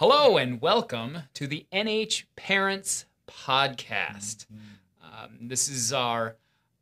Hello and welcome to the NH Parents Podcast. Um, this is our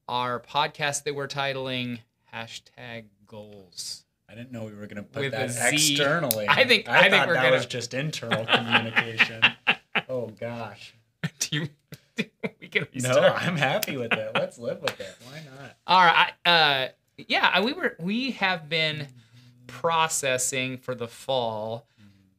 our podcast that we're titling hashtag goals. I didn't know we were going to put With a that Z. externally. I think- I think thought we're that gonna- was just internal communication. oh gosh. Do you? we can No, restart. I'm happy with it. Let's live with it. Why not? All right. Uh, yeah, we were we have been processing for the fall,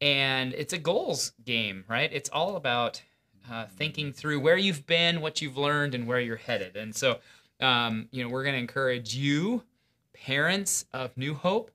and it's a goals game, right? It's all about uh, thinking through where you've been, what you've learned, and where you're headed. And so, um, you know, we're going to encourage you, parents of New Hope,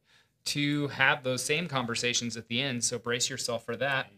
to have those same conversations at the end. So brace yourself for that.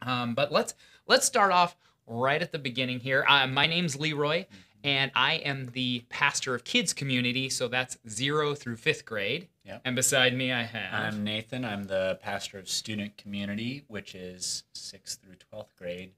Um, but let's let's start off right at the beginning here. Uh, my name's Leroy, and I am the pastor of kids community. So that's zero through fifth grade. Yep. And beside me, I have. I'm Nathan. I'm the pastor of student community, which is sixth through twelfth grade,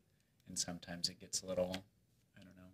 and sometimes it gets a little, I don't know,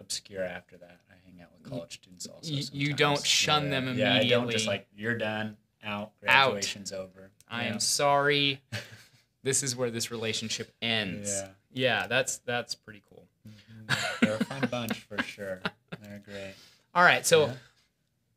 obscure after that. I hang out with college students also. you- you don't shun them immediately. Yeah, I don't just like you're done, out, Out. graduation's over. I Yeah. am sorry. this is where this relationship ends. Yeah. Yeah, that's that's pretty cool. Mm-hmm. They're a fun bunch for sure. They're great. All right, so Yeah.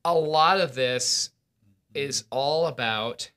A lot of this is all about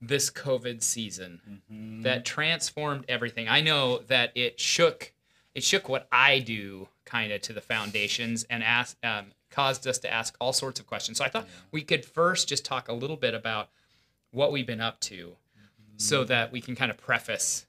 this COVID season Mhm. that transformed everything. I know that it shook it shook what I do kind of to the foundations and asked um, caused us to ask all sorts of questions. So I thought we could first just talk a little bit about what we've been up to, so that we can kind of preface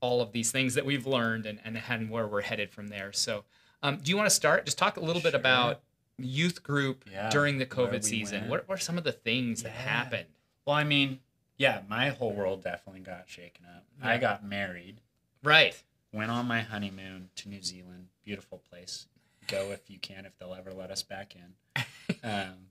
all of these things that we've learned and and, and where we're headed from there. So, um, do you want to start? Just talk a little bit about youth group Yeah, during the COVID we season. went. What were some of the things that happened? Well, I mean, yeah, my whole world definitely got shaken up. I got married, Right. went on my honeymoon to New Zealand. Beautiful place. Go if you can, if they'll ever let us back in. Um,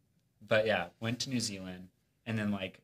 but yeah, went to New Zealand, and then like,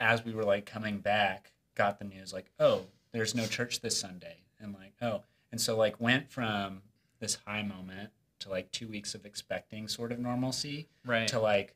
as we were like coming back, got the news like, oh, there's no church this Sunday, and like, oh, and so like went from this high moment to like two weeks of expecting sort of normalcy Right. to like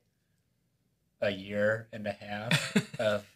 a year and a half of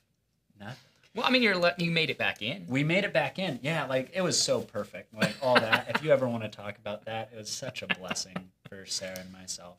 nothing. Well, I mean, you're let you made it back in. We made it back in. Yeah, like it was so perfect. Like all that. if you ever want to talk about that, it was such a blessing for Sarah and myself.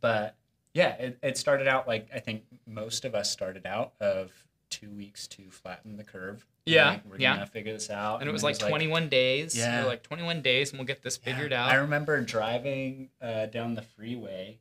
But yeah, it, it started out like I think most of us started out of two weeks to flatten the curve. Yeah, Like, we're yeah. gonna figure this out. and it was like 21 days. Yeah. We're like 21 days, and we'll get this Yeah. figured out. I remember driving uh, down the freeway.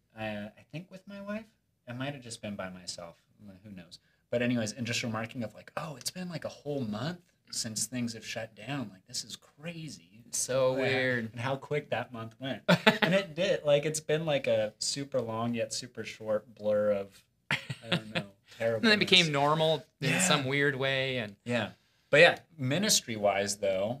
Uh, I think with my wife. It might have just been by myself. Who knows? But anyways, and just remarking of like, oh, it's been like a whole month since things have shut down. Like this is crazy. so weird. And how quick that month went. and it did. Like it's been like a super long yet super short blur of I don't know terrible. and then it became normal in Yeah. some weird way, and Yeah. But yeah, ministry wise though,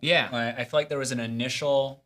yeah, I, I feel like there was an initial,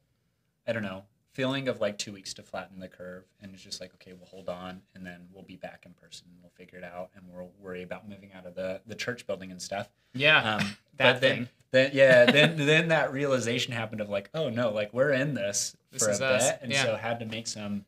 I don't know, feeling of like two weeks to flatten the curve, and it's just like, okay, we'll hold on, and then we'll be back in person, and we'll figure it out, and we'll worry about moving out of the the church building and stuff. yeah, Um, that but then, thing. then yeah, then then that realization happened of like, oh no, like we're in this, This for a us, bit, and yeah. so had to make some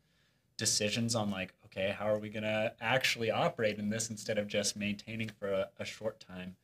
decisions on like, okay, how are we gonna actually operate in this instead of just maintaining for a, a short time?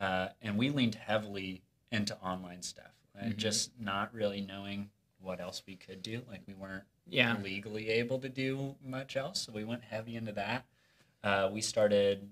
Uh, and we leaned heavily into online stuff, and Mhm. just not really knowing what else we could do. Like we weren't yeah, legally able to do much else, so we went heavy into that. Uh, we started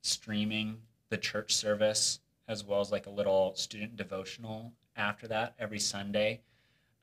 streaming the church service as well as like a little student devotional after that every Sunday.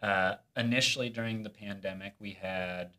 Uh, initially, during the pandemic, we had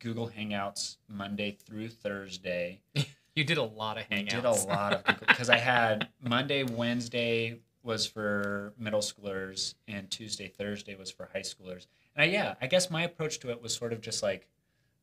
Google Hangouts Monday through Thursday. you did a lot of hangouts. did a lot of Google because I had Monday, Wednesday was for middle schoolers, and Tuesday, Thursday was for high schoolers. And I, yeah, I guess my approach to it was sort of just like,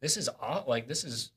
this is like this is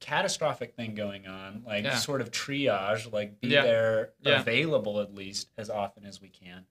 catastrophic thing going on. Like Yeah. sort of triage, like be Yeah. there Yeah. available at least as often as we can.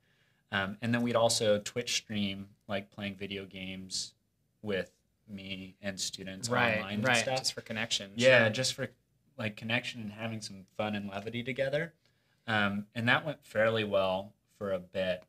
Um, and then we'd also Twitch stream like playing video games with me and students right, online and stuff. just for connection. Yeah, sure. just for like connection and having some fun and levity together. Um, and that went fairly well for a bit.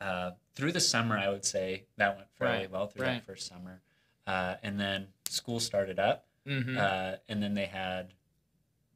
Uh, through the summer, I would say that went fairly Right, well through right. that first summer. Uh, and then school started up, Mhm. uh, and then they had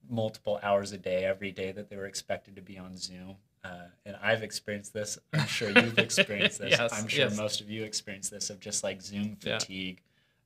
multiple hours a day every day that they were expected to be on Zoom. Uh, and I've experienced this. I'm sure you've experienced this. Yes, I'm sure yes. most of you experienced this of just like Zoom Yeah.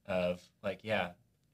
Of like, yeah,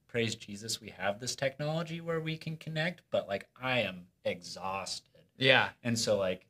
praise Jesus, we have this technology where we can connect, but like I am exhausted. Yeah. And so like,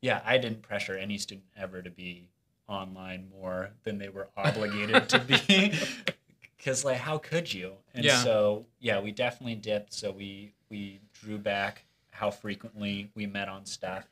yeah, I didn't pressure any student ever to be online more than they were obligated to be. Cause like how could you? And Yeah. so yeah, we definitely dipped. So we we drew back how frequently we met on staff.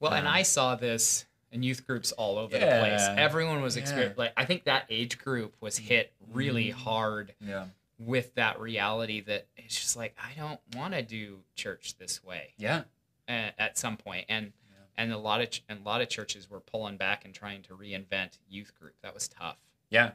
Well, and Um, I saw this in youth groups all over the place. Everyone was Yeah. experiencing like I think that age group was hit really Mhm. hard Yeah. with that reality that it's just like I don't want to do church this way Yeah. at some point. And Yeah. and a lot of ch- and a lot of churches were pulling back and trying to reinvent youth group. That was tough. Yeah.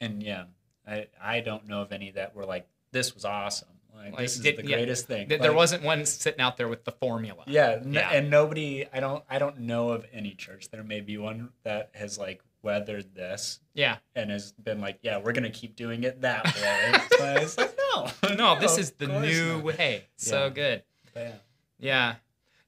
And yeah, I I don't know of any that were like, this was awesome. Like, Like, this is did- the yeah, greatest thing. Th- there wasn't one sitting out there with the formula. Yeah, n- Yeah. and nobody. I don't. I don't know of any church. There may be one that has like weathered this Yeah. and has been like, yeah, we're gonna keep doing it that way. but it's like, no, No, this is the new not. way. So Yeah. good. But yeah. Yeah.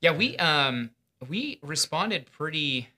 Yeah, we um we responded pretty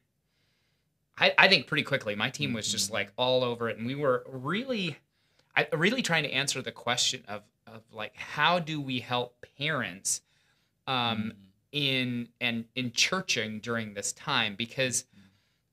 I, I think pretty quickly. My team was just Mhm. like all over it and we were really I really trying to answer the question of of like how do we help parents um Mhm. in and in churching during this time because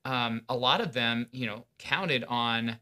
um, a lot of them, you know, counted on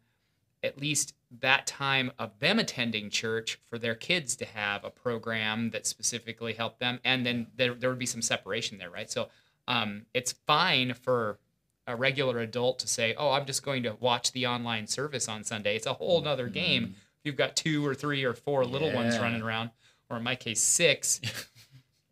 at least that time of them attending church for their kids to have a program that specifically helped them, and then there there would be some separation there, right? So um, it's fine for a regular adult to say, "Oh, I'm just going to watch the online service on Sunday." It's a whole nother game. Mhm. You've got two or three or four little ones running around, or in my case, six.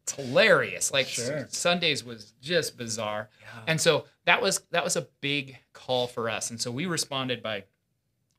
It's hilarious. Like Sure. Sundays was just bizarre. Yeah. And so that was that was a big call for us. And so we responded by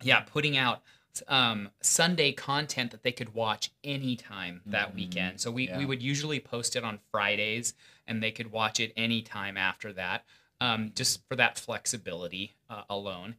yeah, putting out um, Sunday content that they could watch anytime that Mhm. weekend. So we, Yeah. we would usually post it on Fridays and they could watch it anytime after that, um, just for that flexibility uh, alone.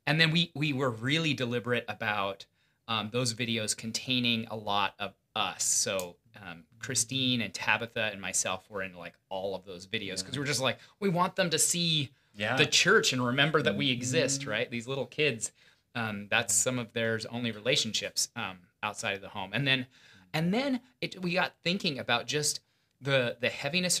And then we, we were really deliberate about um, those videos containing a lot of us. So um, Christine and Tabitha and myself were in like all of those videos because Yeah. we're just like, we want them to see yeah. the church and remember that we exist, Mhm. right? These little kids, um, that's some of their only relationships um, outside of the home. And then, and then it, we got thinking about just the the heaviness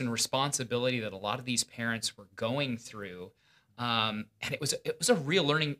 and responsibility that a lot of these parents were going through, um, and it was it was a real learning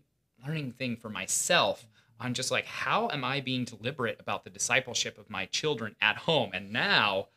learning thing for myself on just like how am I being deliberate about the discipleship of my children at home, and now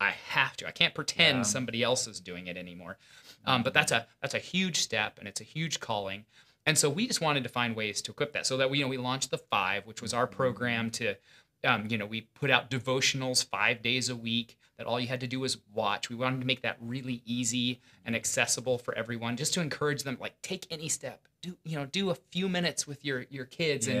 I have to. I can't pretend Yeah. somebody else is doing it anymore. Um, but that's a that's a huge step and it's a huge calling. And so we just wanted to find ways to equip that so that we you know we launched the five, which was our program to um, you know we put out devotionals five days a week that all you had to do was watch. We wanted to make that really easy and accessible for everyone, just to encourage them like take any step, do you know do a few minutes with your your kids, and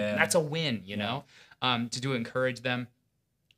that's a win, you Yeah. know, um, to do encourage them.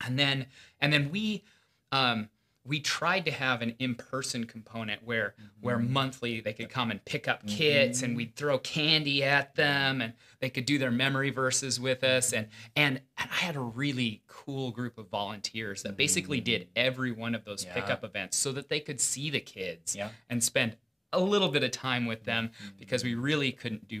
And then and then we um, we tried to have an in-person component where where Mhm. monthly they could come and pick up kits and Mhm. we'd throw candy at them and they could do their memory verses with us and and, and I had a really cool group of volunteers that basically did every one of those Yeah. pickup events so that they could see the kids Yeah. and spend a little bit of time with them because we really couldn't do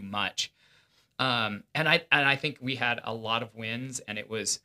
much. Um, and I and I think we had a lot of wins, and it was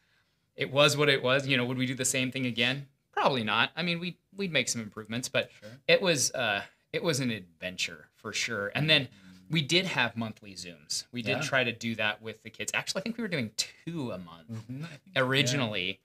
it was what it was. You know, would we do the same thing again? Probably not. I mean, we we'd make some improvements, but Sure. it was uh, it was an adventure for sure. And then we did have monthly Zooms. We did Yeah. try to do that with the kids. Actually, I think we were doing two a month Mhm, think- originally.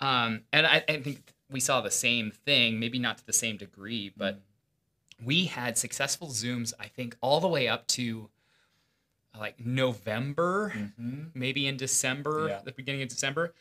Um, and I, I think we saw the same thing, maybe not to the same degree, but we had successful Zooms, I think, all the way up to like November, Mhm. maybe in December, Yeah. the beginning of December.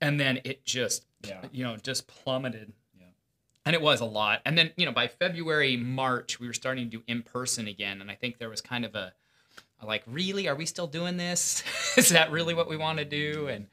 And then it just, Yeah. you know, just plummeted. Yeah. And it was a lot. And then, you know, by February, March, we were starting to do in person again. And I think there was kind of a, a like, really, are we still doing this? Is that really what we want to do? And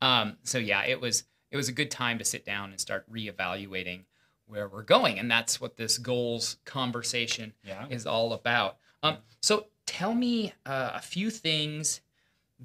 um, so yeah, it was it was a good time to sit down and start reevaluating where we're going, and that's what this goals conversation Yeah. is all about. Um, so tell me uh, a few things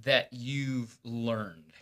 that you've learned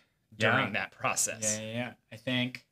during Yeah. that process. Yeah, yeah, yeah. I think,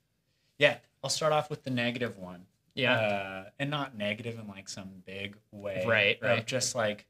yeah, I'll start off with the negative one. Yeah. Uh, and not negative in like some big way. Right, right. Just like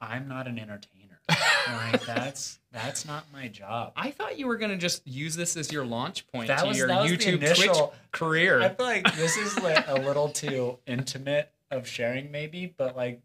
I'm not an entertainer. like that's that's not my job. I thought you were gonna just use this as your launch point That to was- your YouTube initial- Twitch career. I feel like this is like a little too intimate of sharing, maybe, but like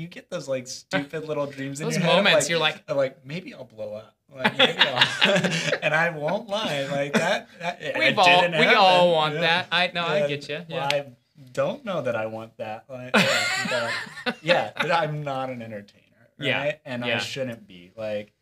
you get those like stupid little dreams in Those your head of, moments, like, you're like- of, like maybe I'll blow up, like maybe I'll, and I won't lie, like that. that We've all we happen, all want yeah. that. I know. I get you. well, Yeah. I don't know that I want that. Like, yeah, but, yeah, but I'm not an entertainer. Right? Yeah, And I shouldn't be. Like,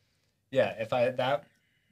yeah, if I that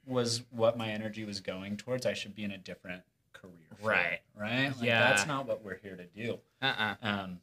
was what my energy was going towards, I should be in a different career. Right. it, Right. Like, Yeah. That's not what we're here to do. Uh-uh. Um,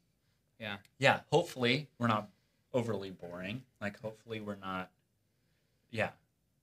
Yeah. Yeah. Hopefully, we're not overly boring. Like, hopefully, we're not. Yeah.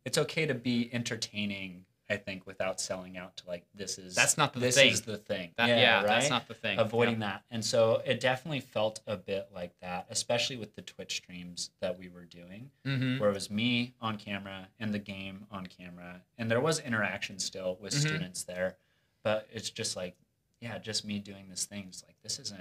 It's okay to be entertaining. I think without selling out to like this is That's not the this thing. is the thing. That, yeah, yeah, right? that's not the thing. avoiding that. And so it definitely felt a bit like that, especially with the Twitch streams that we were doing, hmm where it was me on camera and the game on camera. And there was interaction still with Mhm. students there, but it's just like, yeah, just me doing this thing. It's like, this isn't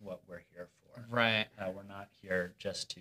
what we're here for. Right. Uh, we're not here just to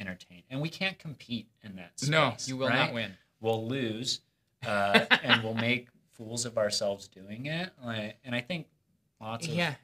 entertain. And we can't compete in that space. No, you will right? not win. We'll lose uh, and we'll make fools of ourselves doing it. Like, and I think lots of Yeah.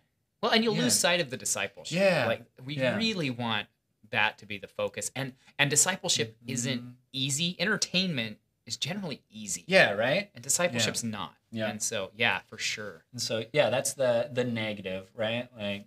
Well, and you'll Yeah. lose sight of the discipleship. Yeah. Like we Yeah. really want that to be the focus. And and discipleship isn't Mhm. easy. Entertainment is generally easy. Yeah, right. And discipleship's not. Yeah. And so yeah, for sure. And so yeah, that's the the negative, right? Like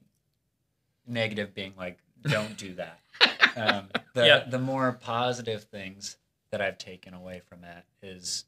negative being like don't do that. um, the Yeah. the more positive things that I've taken away from it is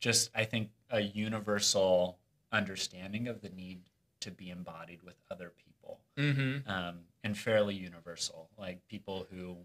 just I think a universal understanding of the need to be embodied with other people. Mm-hmm. um, and fairly universal. Like people who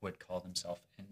would call themselves in,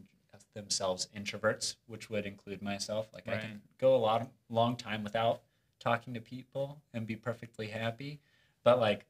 themselves introverts, which would include myself. Like I can go a lot long time without talking to people and be perfectly happy, but like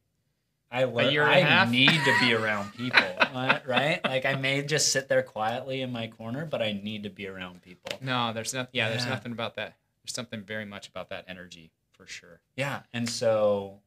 I learn, year and a I half? need to be around people, right? Like I may just sit there quietly in my corner, but I need to be around people. No, there's nothing. yeah, there's Yeah. nothing about that. There's something very much about that energy for sure. Yeah, and so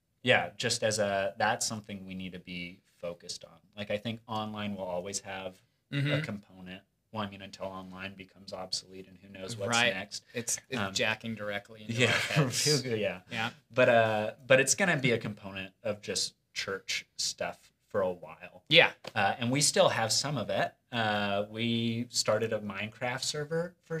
yeah, just as a that's something we need to be focused on. Like I think online will always have a Mm-hmm. component. Well, I mean, until online becomes obsolete, and who knows what's Right. next. It's, it's Um, jacking directly into Yeah, our heads. yeah. yeah. But uh, but it's gonna be a component of just church stuff for a while, Yeah. uh, and we still have some of it. Uh, we started a Minecraft server for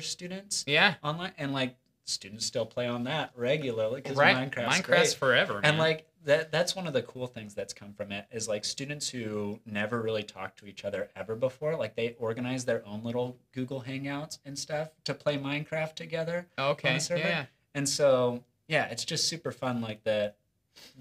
students Yeah. online, and like students still play on that regularly because Right. Minecraft's, Minecraft's great. forever. and like that that's one of the cool things that's come from it is like students who never really talked to each other ever before like they organize their own little google hangouts and stuff to play minecraft together okay. server? Yeah. and so yeah it's just super fun like that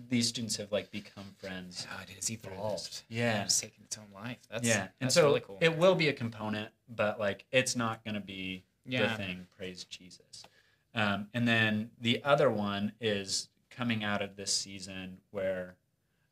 these students have like become friends God, it has evolved. yeah It's taken its own life. That's yeah and that's so really cool. it will be a component but like it's not going to be yeah. the thing. Praise Jesus. Um, and then the other one is coming out of this season where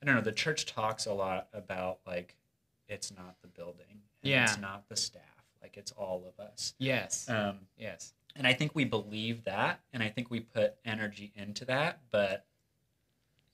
I don't know. The church talks a lot about like it's not the building, and Yeah. it's not the staff, like it's all of us. Yes. Um, yes. and I think we believe that, and I think we put energy into that. But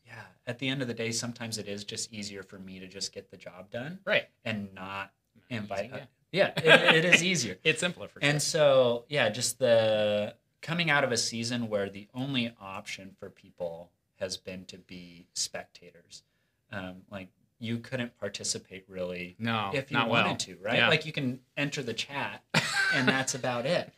yeah, at the end of the day, sometimes it is just easier for me to just get the job done Right. and not invite. Easy, yeah, it, it is easier. It's simpler for sure. And so, yeah, just the coming out of a season where the only option for people has been to be spectators. Um, like you couldn't participate really no, if you not wanted well. to, right? Yeah. Like you can enter the chat and that's about it.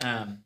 Um,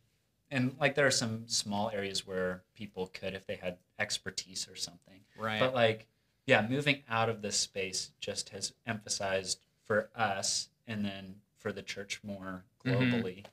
and like there are some small areas where people could if they had expertise or something. right. But like, yeah, moving out of this space just has emphasized for us and then for the church more Mhm. globally,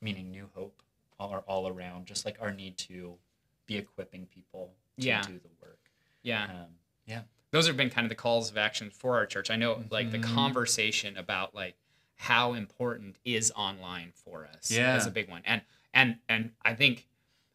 meaning New Hope all, all around, just like our need to be equipping people to Yeah. do the work. yeah. Um, yeah. those have been kind of the calls of action for our church. I know like the Mhm. conversation about like how important is online for us Yeah. is a big one. And and and I think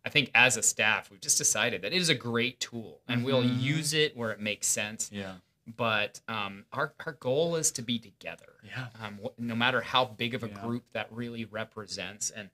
I think as a staff we've just decided that it is a great tool and we'll Mhm. use it where it makes sense. Yeah. But um, our our goal is to be together. Yeah. Um, no matter how big of a Yeah. group that really represents and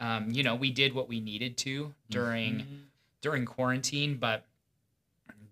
um, you know, we did what we needed to during Mhm. during quarantine, but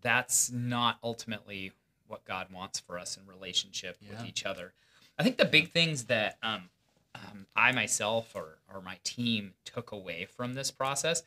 that's not ultimately what God wants for us in relationship Yeah. with each other. I think the big things that um, um, I myself or, or my team took away from this process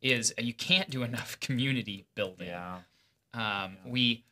is you can't do enough community building. Yeah. Um, Yeah. We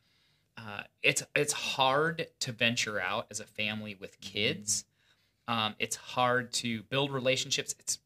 uh, it's it's hard to venture out as a family with kids. Um, it's hard to build relationships. It's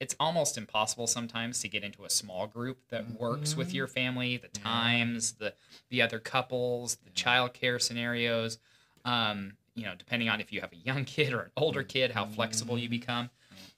it's almost impossible sometimes to get into a small group that works with Mhm. your family. The times, the the other couples, the Yeah. childcare scenarios. Um, you know, depending on if you have a young kid or an older kid, how flexible you Mhm. become.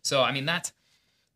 So I mean that's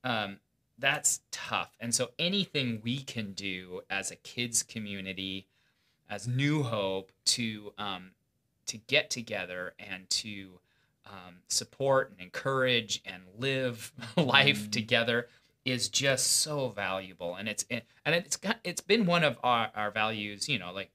um, that's tough. And so anything we can do as a kids community, as New Hope, to um, to get together and to um, support and encourage and live life Mhm. together is just so valuable. And it's and it's got, it's been one of our, our values. You know, like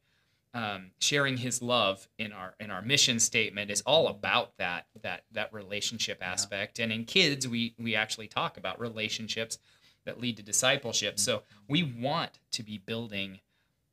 um, sharing His love in our in our mission statement is all about that that that relationship Yeah. aspect. And in kids, we we actually talk about relationships that lead to discipleship. So we want to be building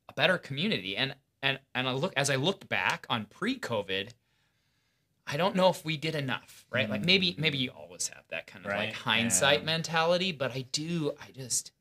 a better community. And and and I look as I looked back on pre-COVID, I don't know if we did enough, right? Like maybe maybe you always have that kind of like hindsight yeah. mentality, but I do I just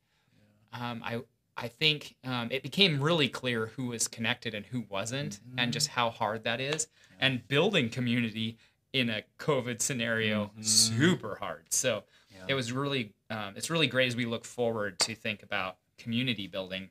um I I think um, it became really clear who was connected and who wasn't, and Mhm. just how hard that is. Yeah. And building community in a COVID scenario, Mhm. super hard. So Yeah. it was really um, it's really great as we look forward to think about community building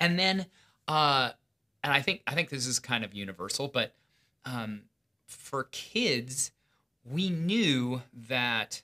and then uh and i think i think this is kind of universal but um for kids we knew that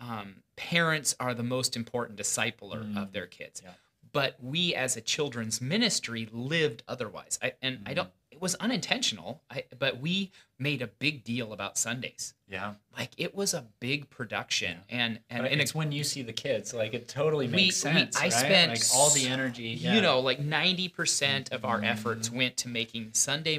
um, parents are the most important discipler of Mm. their kids Yeah. But we as a children's ministry lived otherwise I, and i Mhm. don't it was unintentional I, but we made a big deal about sundays yeah. like it was a big production and and But in a, it's when you see the kids, like it totally We- makes we- sense. I right? spent like all the energy. you know like 90% of our efforts Mhm. went to making sunday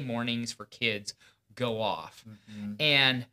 mornings for kids go off Mhm. and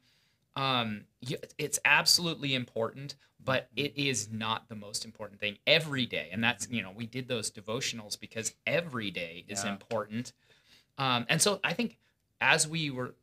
um it's absolutely important but Mm-hmm. it is not the most important thing every day and that's you know we did those devotionals because every day is Yeah. important um and so i think as we were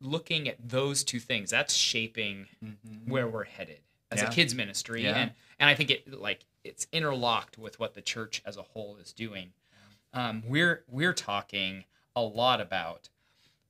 looking at those two things that's shaping Mhm. where we're headed as Yeah. a kids ministry Yeah. and and i think it like it's interlocked with what the church as a whole is doing um, we're we're talking a lot about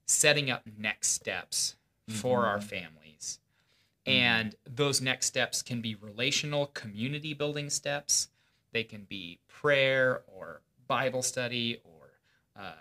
setting up next steps for our Mhm. Mhm. and those next steps can be relational community building steps they can be prayer or bible study or uh,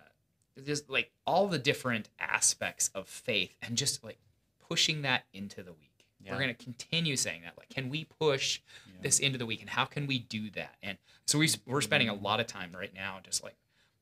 just like all the different aspects of faith and just like pushing that into the week Yeah. we're going to continue saying that like can we push Yeah. this into the week and how can we do that and so we, we're spending a lot of time right now just like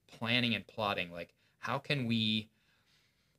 planning and plotting like how can we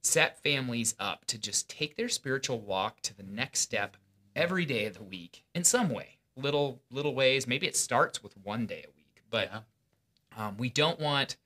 set families up to just take their spiritual walk to the next step every day of the week in some way little little ways maybe it starts with one day a week but Yeah. um, we don't want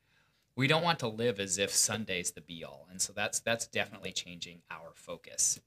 we don't want to live as if Sunday's the be all, and so that's that's definitely changing our focus.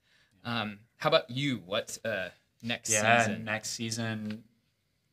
Um, how about you? What uh, next yeah, season? next season,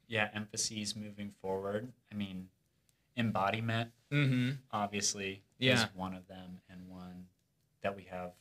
yeah, emphases moving forward. I mean, embodiment mm-hmm. obviously Yeah. is one of them, that we have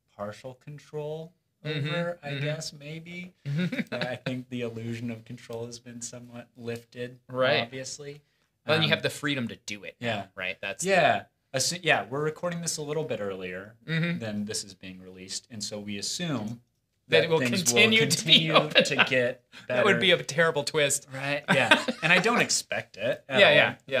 partial control Mhm, over. I mhm. guess maybe. I think the illusion of control has been somewhat lifted. Right. Obviously. well, and you Um, have the freedom to do it. yeah. right. That's Yeah. Assu- yeah, we're recording this a little bit earlier Mhm. than this is being released, and so we assume That it will continue to be continue open. to get better. that would be a terrible twist. right. Yeah, and I don't expect it. Yeah, all, yeah, yeah.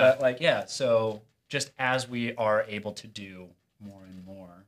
But like, yeah. So just as we are able to do more and more,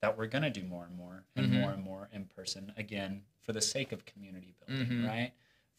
that we're gonna do more and more and Mhm. more and more in person again for the sake of community building, Mhm. right?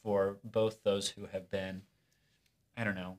For both those who have been, I don't know,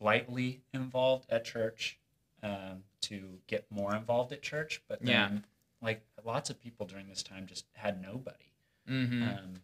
lightly involved at church, um, to get more involved at church, but then Yeah. like lots of people during this time just had nobody Mm-hmm. um,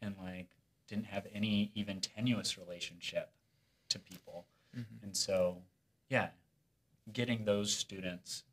and like didn't have any even tenuous relationship to people Mhm. and so yeah getting those students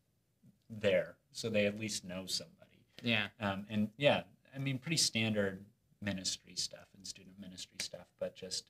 there so they at least know somebody Yeah. um, and yeah i mean pretty standard ministry stuff and student ministry stuff but just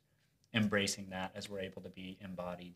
embracing that as we're able to be embodied.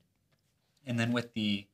And then with the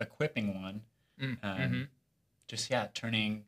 equipping one, Mm, um, mhm. just yeah, turning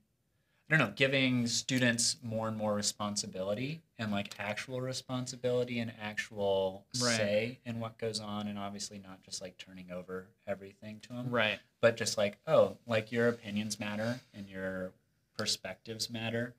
I don't know, giving students more and more responsibility and like actual responsibility and actual Right. say in what goes on, and obviously not just like turning over everything to them, Right. but just like oh, like your opinions matter and your perspectives matter,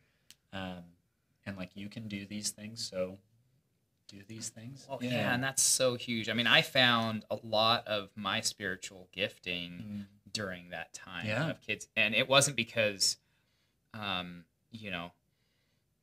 um, and like you can do these things, so do these things. Well, yeah. and that's so huge. I mean, I found a lot of my spiritual gifting Mm, during that time Yeah. of kids, and it wasn't because, um, you know,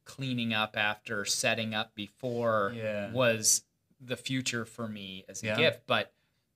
cleaning up after setting up before Yeah. was the future for me as a Yeah. gift, but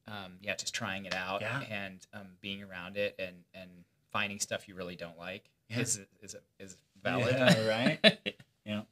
um, yeah, just trying it out Yeah. and um, being around it and and finding stuff you really don't like is is is valid. Yeah, right? Yeah.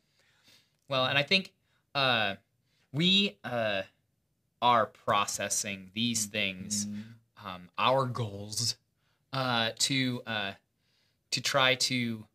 Well, and I think uh, we uh, are processing these things, Mm, um, our goals, uh, to uh, to try to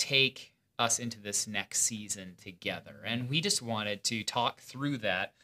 take us into this next season together, and we just wanted to talk through that.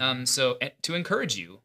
Um, so to encourage you,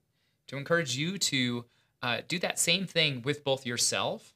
to encourage you to uh, do that same thing with both yourself,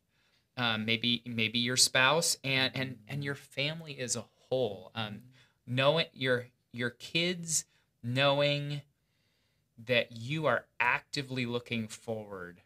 um, maybe maybe your spouse, and and and your family as a whole. Um, knowing your your kids knowing that you are actively looking forward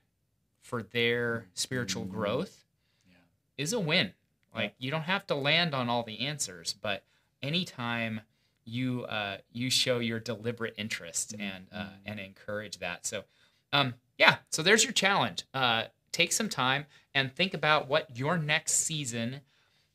for their spiritual Mhm. growth Yeah. is a win. Like you don't have to land on all the answers, but anytime you uh, you show your deliberate interest and uh, and encourage that. So, um, yeah. So there's your challenge. Uh, take some time and think about what your next season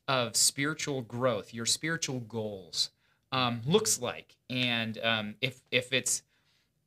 of spiritual growth, your spiritual goals, um, looks like, and um, if if it's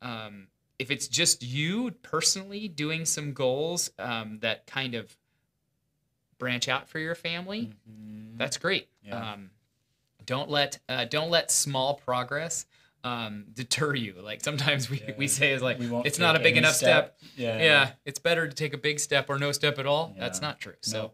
um, if it's just you personally doing some goals um, that kind of branch out for your family, mhm. that's great. Yeah. Um, don't let uh, don't let small progress um, deter you. Like sometimes we, we say is like We it's not a big enough step. Yeah. Yeah, it's better to take a big step or no step at all. That's not true. So,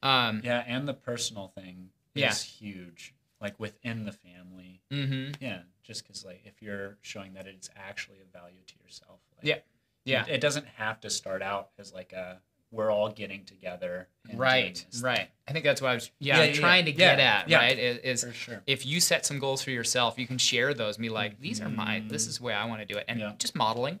No. um, Yeah, and the personal thing is Yeah. huge. Like within the family. mhm. Yeah, just because like if you're showing that it's actually a value to yourself. Like, Yeah. Yeah. It, it doesn't have to start out as like a we're all getting together. and right, right. thing. I think that's what I was yeah, Yeah, yeah, trying to yeah. get at. Right, is, is sure. if you set some goals for yourself, you can share those and be like, these are my, this Mhm. is the way I want to do it. And just modeling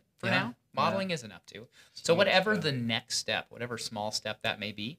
for now. Modeling is enough too. So whatever the next step, whatever small step that may be,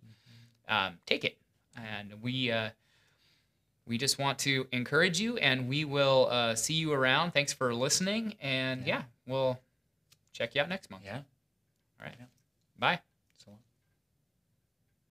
um, take it. And we, uh, we just want to encourage you and we will uh, see you around. Thanks for listening. And Yeah. we'll check you out next month. Yeah. All right. Bye.